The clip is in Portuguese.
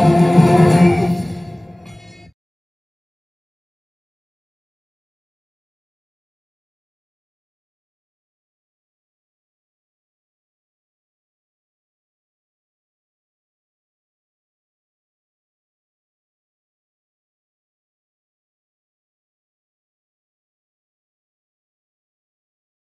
Música